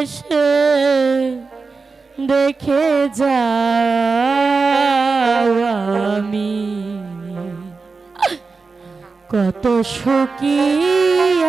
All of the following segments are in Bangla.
এসে দেখে যাও আমি। কত সুখিয়াছি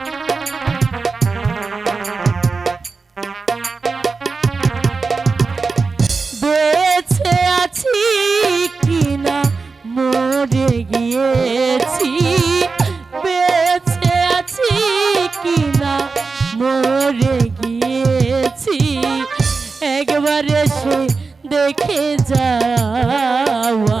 দেখে যাওয়া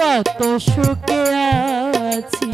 কত সুখে আছি।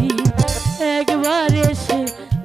একবার এসে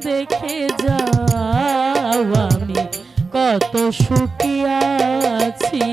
দেখে যাওয়া আমি কত সুখে আছি।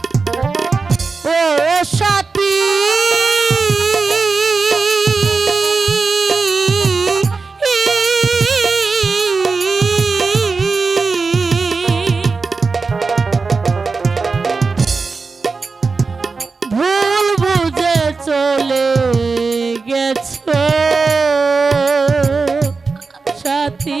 সাথী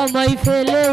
আমায় ফেলে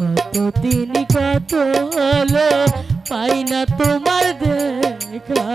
কতদিন কত হলো পাই না তোমার দেখা।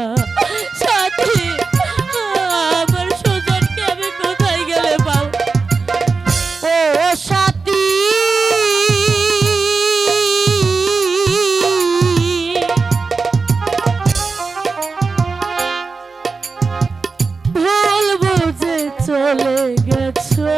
চলে গেছো।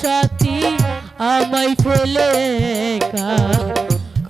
সাথী আমায় ফেলে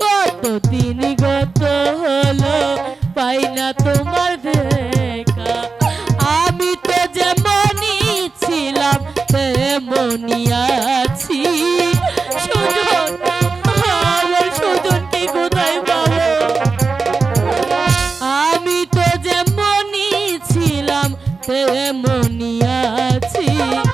কতদিন গত হলো, পাই না তোমার দেখা। আমি তো যেমনই ছিলাম, তেমনই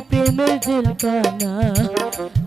প্রেমের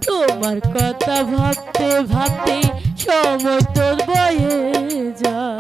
তোমার কথা ভাবতে ভাবতে সময় তোর বয়ে যায়।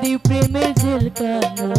আমি প্রেমের জেলখানা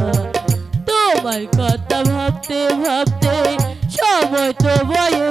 তোমার কথা ভাবতে ভাবতে সময় তো বয়ে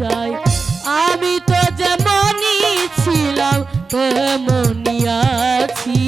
যায়। আমি তো যেমনই ছিলাম, তেমনই আছি।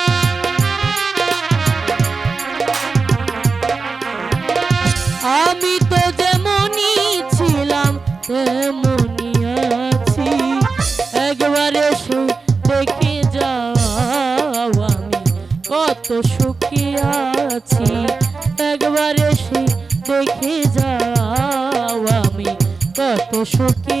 কত সুখী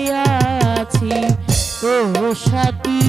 আছি ও সাথী।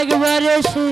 একবার এসে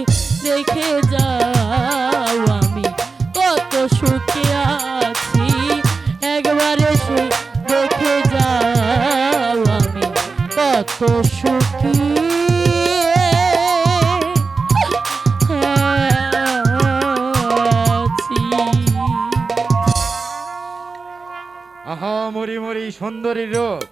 সুন্দরী রূপ।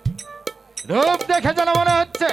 রূপ দেখে যেন মনে হচ্ছে